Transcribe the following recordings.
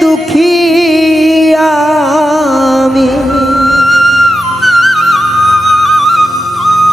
দুঃখী আমি।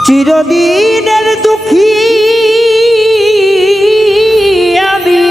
চিরদিনের দুঃখী আমি।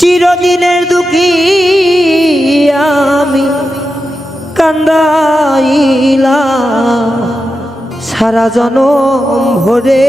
চিরদিনের দুঃখী আমি। কান্দাইলা সারা জনম ভরে।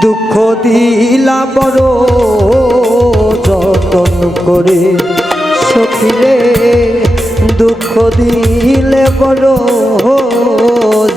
দুঃখ দিলা বড় যতন করে। সখিরে দুঃখ দিলে বড়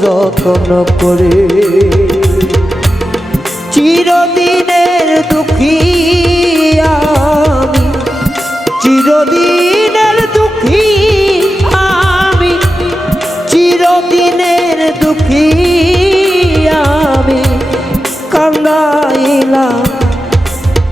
যতন করে। চিরদিনের দুঃখী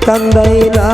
কান্দাইলা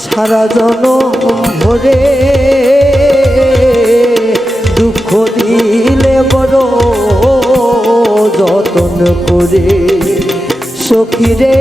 সারা জন ভরে। দুঃখ দিলে বড় যতন করে সখিরে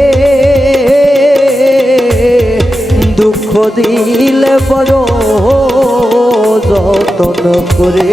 দুঃখ দিলে বড় যতন করে।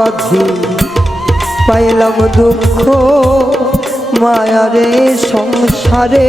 বাধি। পাইলাম দুঃখ মায়ারে, সংসারে।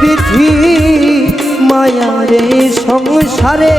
বিধি মায়ারে, সংসারে।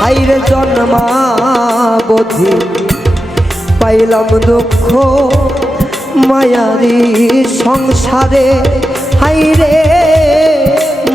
হাইরে জন্মা বধি পাইলাম দুঃখ মায়ারি, সংসারে। হাইরে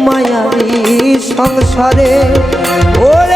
মায়ারি, সংসারে। ওরে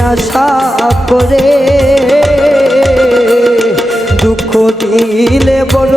আশা করে দুঃখ দিলে বড়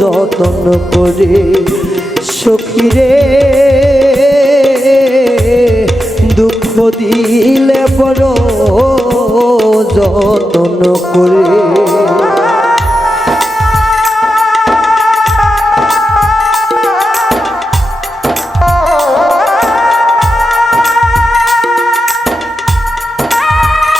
যতন করে সখীরে দুঃখ দিলে বড় যতন করে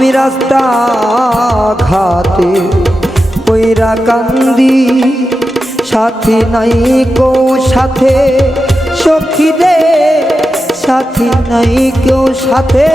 আমি রাস্তা ঘাটে পইরা কান্দি, সাথী নাই কৌ সাথে, সখী রে সাথী নাই কেউ সাথে।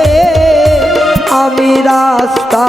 আমি রাস্তা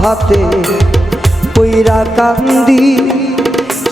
ঘাটে পইরা কান্দি,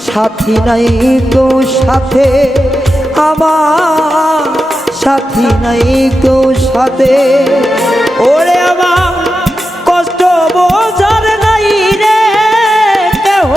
সাথী নাই কেউ সাথে। আমার সাথী নাই কেউ সাথে। ওরে আমার বোঝার নাই রে কেহ।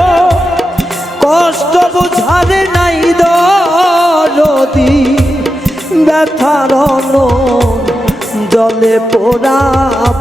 কষ্ট বোঝার নাই দরদি। ব্যথার জলে পোড়া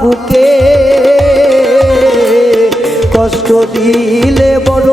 বুকে। কষ্ট দিলে বড়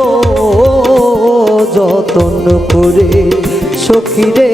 যতন করে সখীরে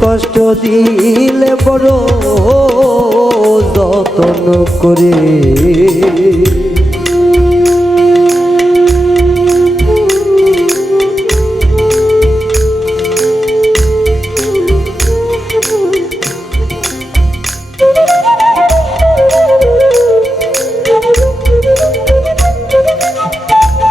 কষ্ট দিলে বড় যতন করে।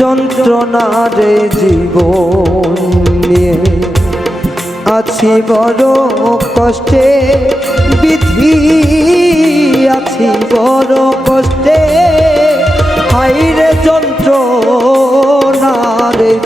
যন্ত্রণার জীবন নিয়ে আছি বড় কষ্টে, বিধি আছি বড় কষ্টে। হাইরে যন্ত্রণার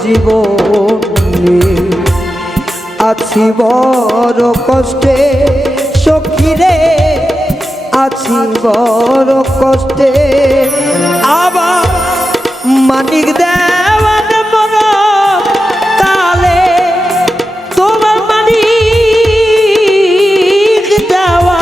জীবন নিয়ে আছি বড় কষ্টে, সখীরে আছি বড় কষ্টে। আবার মানিক দেওয়ার মন তালে তোমার মানিক দেওয়া,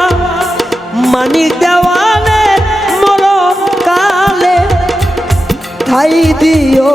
মানিক দেওয়ালে মন কালে ঠাই দিও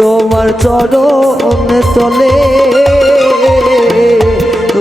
তোমার চরণ তলে।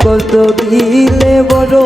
কষ্ট দিলে বড়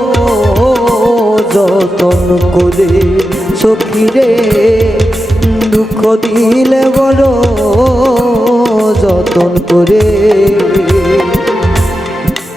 যতন করে সখীরে দুঃখ দিলে বড় যতন করে।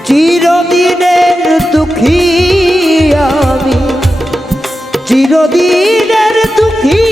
চিরদিনের দুঃখী আমি, চিরদিনের দুঃখী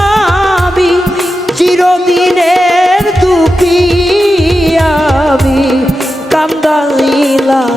আমি, চিরদিনের দুঃখী আমি, কান্দাইলাম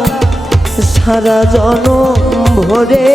সারা জনম ভরে।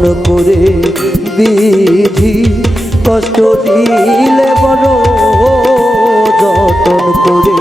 মন করে বিধি কষ্ট দিলে বড় যতন করে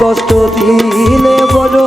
কষ্ট দিলে বড়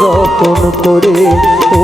যতন করে। ও,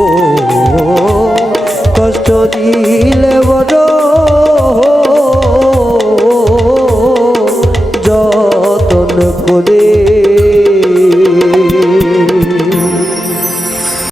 কষ্ট দিলে বড় যতন করে।